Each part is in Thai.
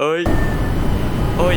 เอ้ยโอ้ย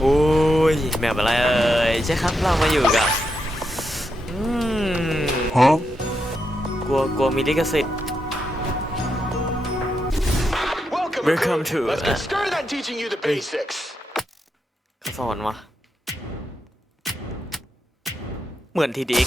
โอ้ยแมปอะไรเอ่ยใช่ครับเรามาอยู่กับอืม Huh? กลัวกลัวมีลิขสิทธิ์ Welcome, Welcome recruit. to, Let's uh, get started on teaching you the basics. เขาสอนวะเหมือนทีดี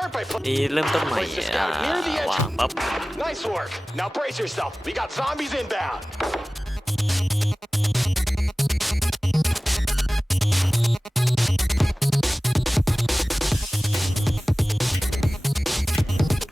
Start by pl- นี่เริ่มต้นใหม่ Place the อ่า scout near the วาง edge. ปั๊บ Nice work. Now brace yourself. We got zombies inbound.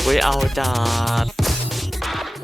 เว้ยเอาจัด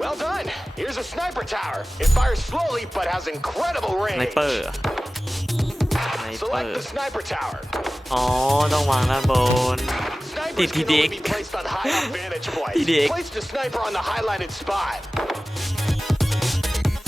Well done. Here's a sniper tower. It fires slowly but has incredible ไน range. เปอร์ไ นเปอ Select ร์ the sniper tower. อ๋อ ต้องวางด้านบน Snipers Did he can only dig? be placed on high up vantage points. He dig? Place the sniper on the highlighted spot.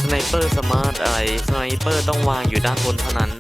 สไนเปอร์สมาร์ทอะไร สไนเปอร์ต้องวางอยู่ด้านบนเท่านั้น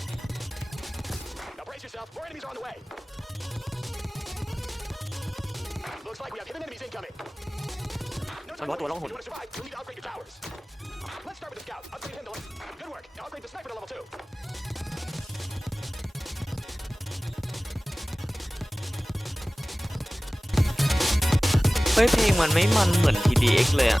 เฮ้ยเพลงมันไม่มันเหมือน TDX เลยอะ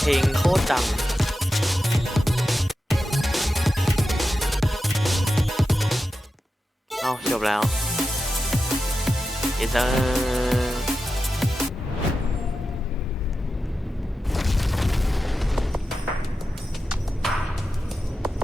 เพลงโคตรดังเอาจบแล้วเยเซอร์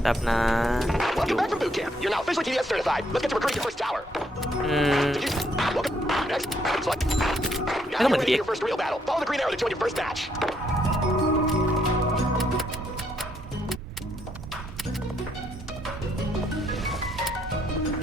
แบบนะอยู่ Welcome back from boot camp. You're now officially TDS certified. Let's get to recruiting your first tower. อืม first real battle. Follow the green arrow to join your first match.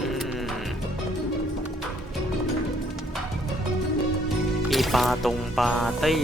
อืมมีปลาตรงปาร์ตี้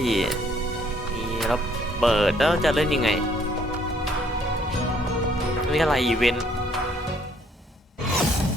มีระเบิดแล้วจะเล่นยังไงนี่อะไรอีเวนต์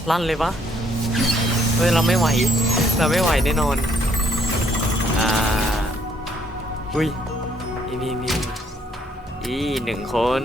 ลั่นเลยปะเฮ้ยเราไม่ไหว เราไม่ไหวแน่นอน อ่า อุ้ยนี่นี่นี่อีหนึ่งคน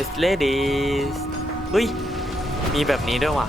It's ladies เฮ้ย มีแบบนี้ด้วยว่ะ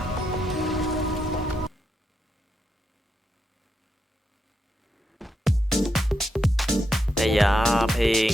แต่ยาเพลง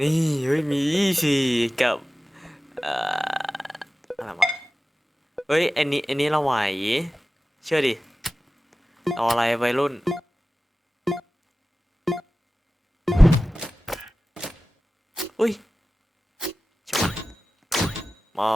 นี่เฮ้ยมีสี่กับเอ่อ เฮ้ยอันนี้อันนี้เราไหว เชื่อดิเอาอะไรวัยรุ่น อุ้ยชิบหายโอ้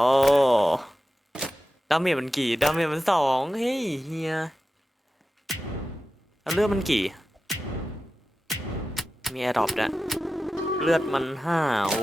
ดาเมจมันกี่ดาเมจมันสองเฮ้ยเฮียแล้วเลือดมันกี่ มีแอร์ดรอปนะเลือดมันห้าโอ้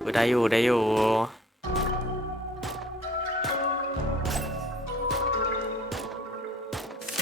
ได้อยู่ได้อยู่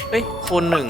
เฮ้ยคูณหนึ่ง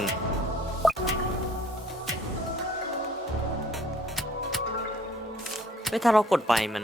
เฮ้ยถ้าเรากดไปมัน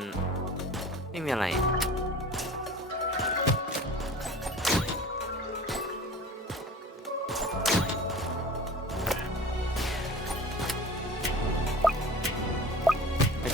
ไม่มีอะไร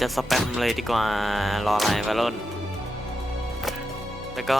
จะสแปมเลยดีกว่ารออะไรวะล่นแล้วก็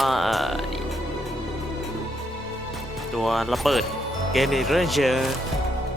ตัวระเบิดเกเนเรเจอร์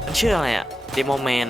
มันชื่ออะไรอะเดโมแมน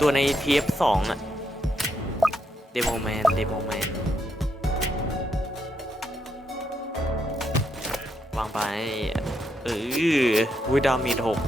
ตัวใน TF2 อะเดโมแมนเดโมแมนวางไปเออวิดามีหก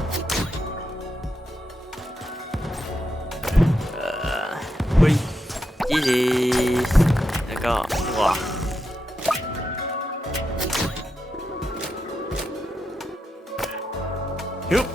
ฮึบ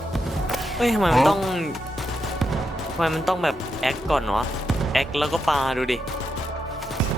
เฮ้ยทำไมมันต้องทำไมมันต้องแบบแอคก่อนวะแอคแล้วก็ปาดูดิ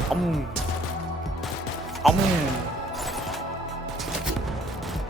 อ้อมอ้อม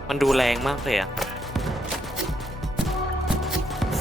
มันดูแรงมากเลยอะ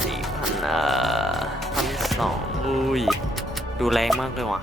สี่พันเอ่อพันสองอุ้ย ดูแรงมากเลยว่ะ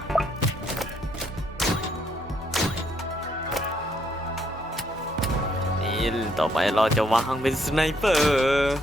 ต่อไปเราจะวางเป็นสไนเปอร์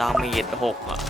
ดาเมจหกอะ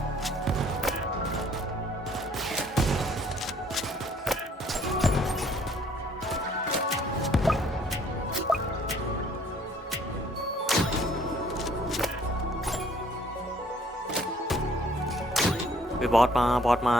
ไปบอสมา บอสมา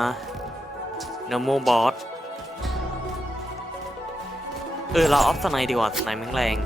โนโมบอส เออ เราออฟสไนดีกว่า สไนแม่งแรง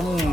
อม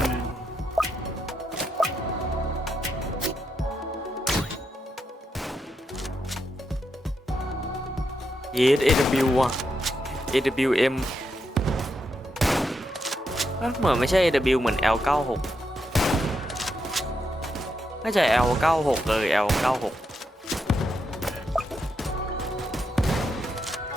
เยส AW อะ AWM เอ้ยเหมือนไม่ใช่ AW เหมือน L96 ไม่ใช่ L96 เลย L96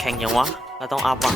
แข่งยังวะ เราต้องอัพว่ะ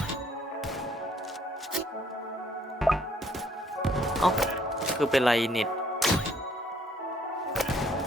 เอ้า คือเป็นไรเน็ต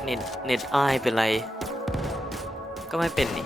เน็ต เน็ตอ้ายเป็นไร ก็ไม่เป็นนี่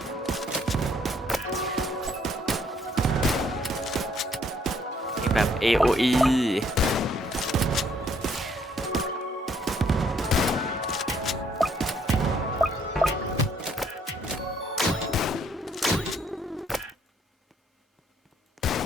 แบบ AOE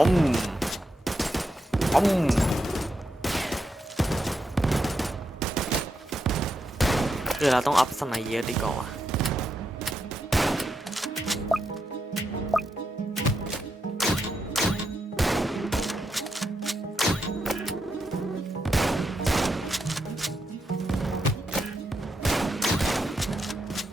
อมอมคือเราต้องอัพสไนเยอะดีกว่า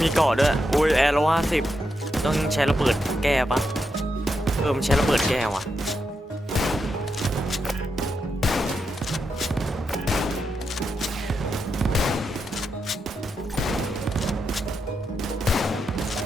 มีเกาะด้วยโอ้ยแอร์ละว่าสิบต้องใช้ระเบิดแก้ปะเออมันใช้ระเบิดแก้ว่ะ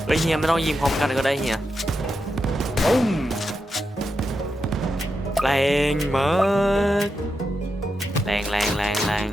เฮ้ยเฮียไม่ต้องยิงพร้อมกันก็ได้เฮียอุ้มแรงมากแรงแรงแรงแรง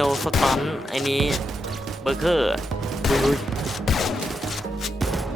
no stun ไอ้นี้เบอร์เกอร์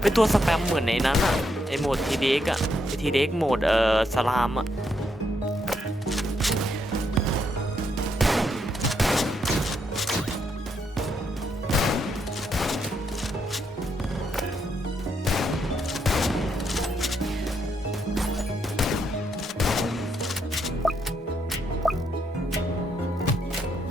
เป็นตัวสแปมเหมือนในนั้นอะไอโหมดทีเด็กอะไอทีเด็กโหมดเอ่อสลามอะ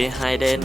ยไฮเดน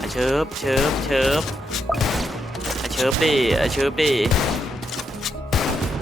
อะเชิบเชิบเชิบอะเชิบดิอะเชิบดิ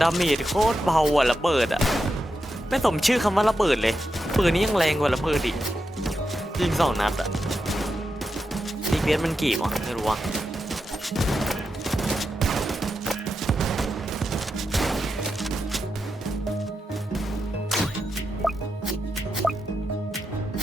ดาเมจโคตรเบาอะระเบิดอะไม่สมชื่อคำว่าระเบิดเลยปืนนี้ยังแรงกว่าระเบิดอีกยิงสองนัดอะดีเพียสมันกี่วะไม่รู้วะ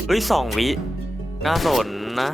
เอ้ยสองวิ น่าสนนะ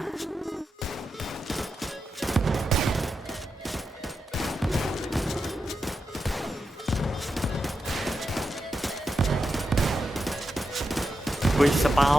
อุ้ยสปา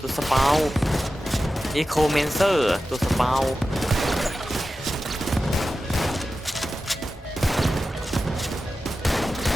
ตัวสเปาอีโคเมนเซอร์ตัวสเปา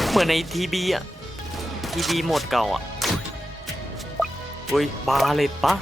เหมือนในทีบีอะทีบีหมดเก่าอะอุ้ยบาเลตปะ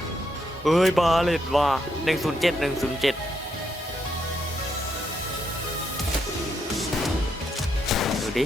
เอ้ยบาเลตว่ะหนึ่งศูนย์เจ็ดหนึ่งศูนย์เจ็ดดูดิ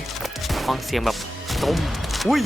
ฟังเสียงแบบต้มอุ้ย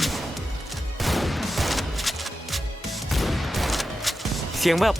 เสียงแบบ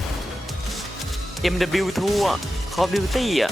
MW2 อะ Call of Duty อะ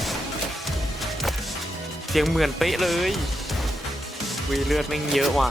เสียงเหมือนเป๊ะเลยวีเลือดแม่งเยอะว่ะ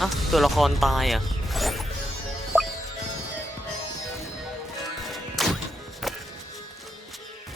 อะตัวละครตายอะ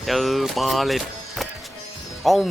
เจอบาเลตอ้อม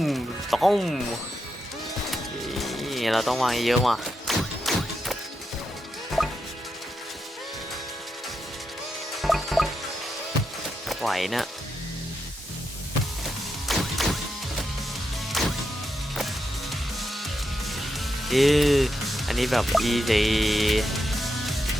ต้อมนี่เราต้องวางเยอะว่ะไหวนะเอ๊ะอันนี้แบบ easy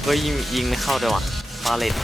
ก็ยิงยิงไม่เข้าด้วยว่ะบาเลต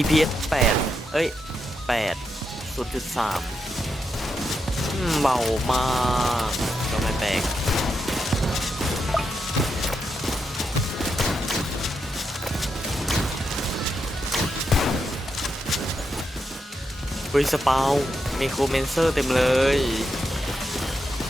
DPS 8 เอ้ย 8 0.3อืมเบามากก็ไม่แปลกเฮ้ยสปาวมีโคเมนเซอร์เต็มเลย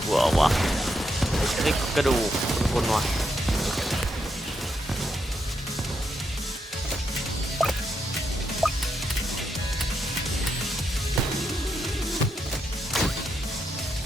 หัววะนี่กระดูกคนๆวะ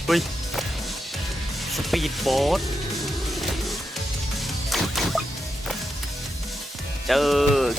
เฮ้ย สปีดโบ๊ทเจอ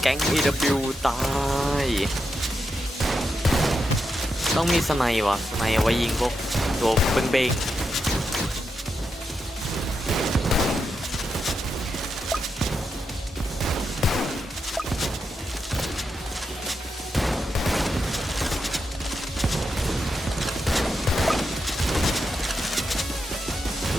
แก๊ง EW ตาย ต้องมีสไนด์วะสไนด์เอาไว้ยิงพวกตัวเบ้งเบง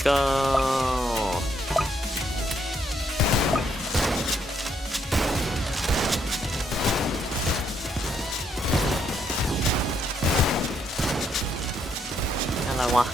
let's go อะไรวะ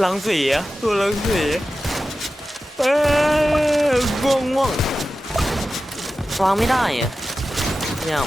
หลังสีอะตัวหลังสีเอ้ยง่วงง่วงวางไม่ได้อะเนี่ย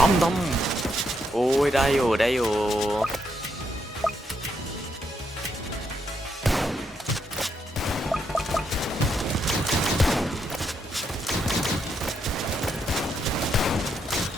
ต้อมต้อมโอ้ ยได้อยู่ได้อยู่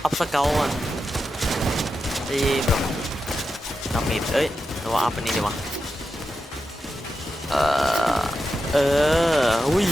อัพสเกลอะที่แบบดาเมจเอ้ยหรือว่าอัพอันนี้ดีวะเออเอออุ้ย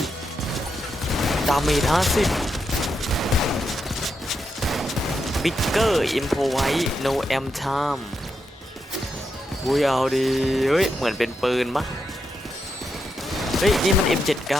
ดาเมจห้าสิบ Bigger Improvise No Am Time อุ้ยเอาดี เฮ้ย เหมือนเป็นปืนปะเฮ้ย นี่มัน M79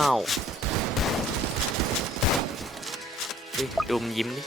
เฮ้ยดูมยิ้มดิ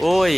โอ้ย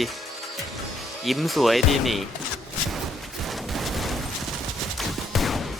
ยิ้มสวยดีนี่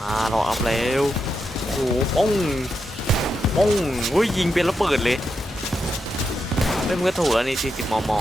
มาเราอัพแล้วโอ้โหป้องป้องอุ้ย ยิงเป็นแล้วเปิดเลยเล่นมือถูกแล้วนี่40มม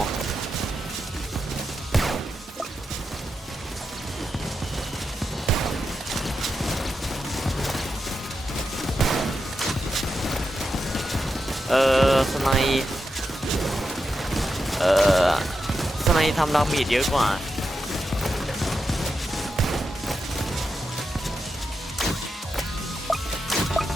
เออสไนเออสไนทำดาเมจเยอะกว่า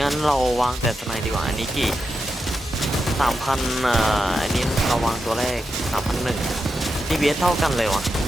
งั้นเราวางแต่สไนดีกว่า อันนี้กี่สามพันอ่าอันนี้เราวางตัวแรกสามพันหนึ่งที่เท่ากันเลยวะโ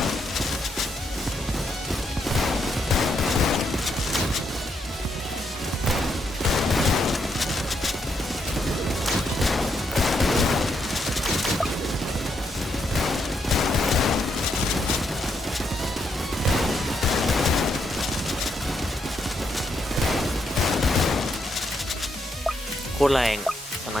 ตรแรงสไน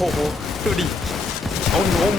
โอ้โหดูดิเอานม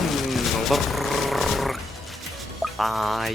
ตาย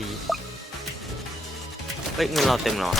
เฮ้ยเงินเราเต็มหรอ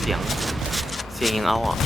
เสียง เสียงยังเอาอะ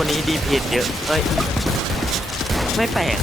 ตัวนี้ดีเพจเยอะเฮ้ย ไม่แปลก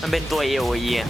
มันเป็นตัว AOE อะ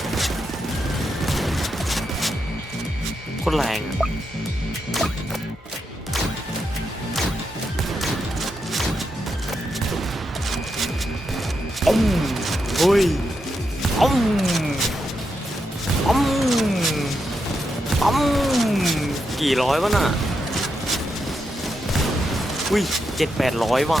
เจ็ดแปดร้อยว่ะ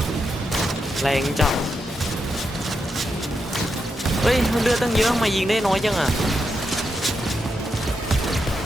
แรงจังเฮ้ยเลือดตั้งเยอะมายิงได้น้อยจังอะ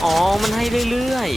อ๋อ มันให้เรื่อย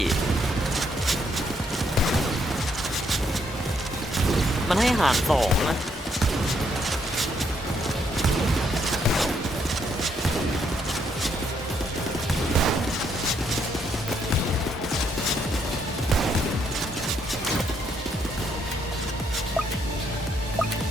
ๆ มันให้หารสองนะ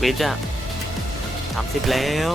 วิทย์อะสามสิบแล้ว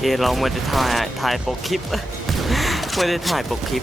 เคเราไม่ได้ถ่ายถ่ายปกคลิปไม่ได้ถ่ายปกคลิป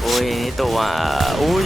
โอ้ยนี่ตัวอุ้ย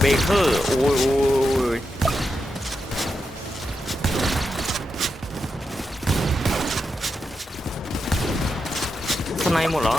เบเกอร์โอ้ยโอ้ยทนายหมดแล้ว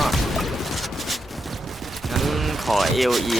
งั้นขอ AOE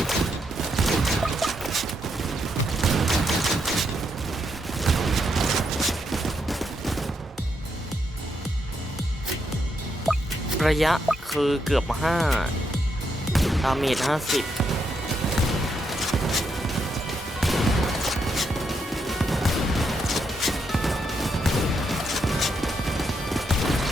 ระยะคือเกือบ 5 ดาเมจ50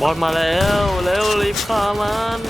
บอลมาแล้วเร็วรีบฆ่ามัน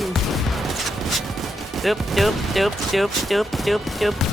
จึบจึบจึบจึบจึบจึบ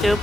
จึ๊บ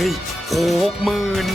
ฮ้ยหกหมื่น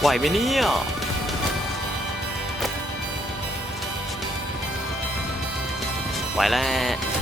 ไหวไหมเนี่ยไหวแล้ว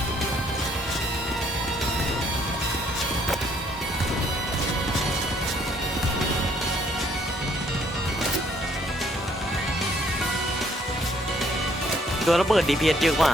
ตัวระเบิด DPS เยอะกว่า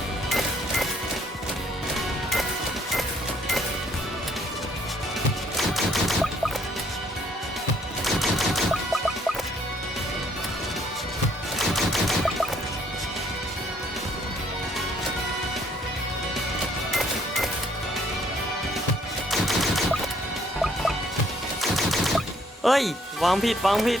เอ้ยวางผิดวางผิด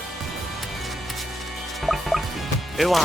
ไม่ไหว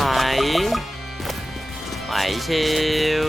ไหวเชล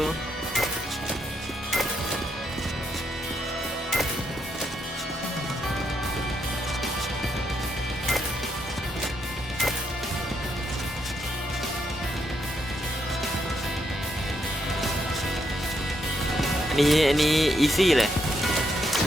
อันนี้อันนี้อีซี่เลย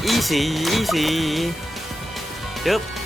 อีซี่อีซี่จึ๊บจึ๊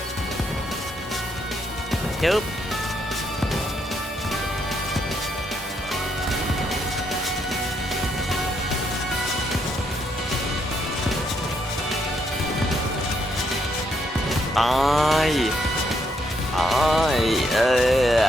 ายตายเออ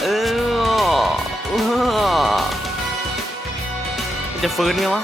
เออเออจะฟื้นไงวะ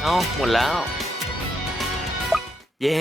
เอาหมดแล้ว เย้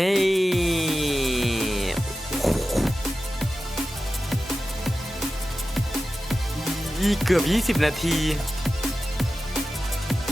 อีกเกือบ 20 นาที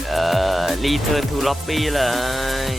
เอ่อ รีเทิร์นทูล็อบบี้เลย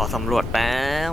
ขอสำรวจแป๊บ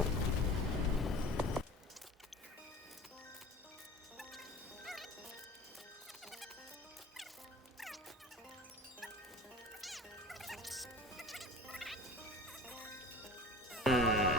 อืม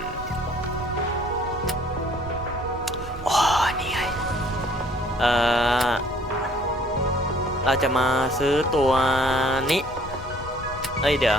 โอ้นี่ไงเอ่อเราจะมาซื้อตัวนี้ เอ้ยเดี๋ยว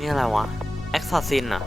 นี่อะไรวะแอคซ s ซินอะ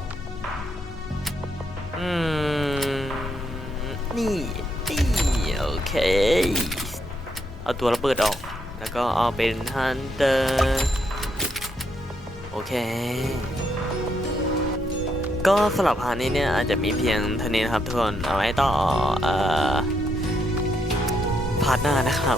อืม นี่นี่โอเค เอาตัวระเบิดออก แล้วก็เอาเป็นฮันเตอร์โอเค ก็สำหรับพาร์ทนี้เนี่ยอาจจะมีเพียงเท่านี้นะครับทุกคน เอาไว้ต่อเอ่อพาร์ทหน้านะครับ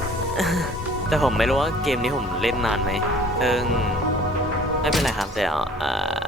แต่ผมไม่รู้ว่าเกมนี้ผมเล่นนานไหมซึ่ง ไม่เป็นไรครับเดี๋ยวเออ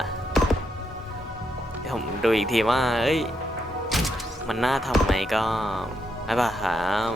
เดี๋ยวผมดูอีกทีว่า เอ้ย มันน่าทำไหมก็ไม่ป่ะครับ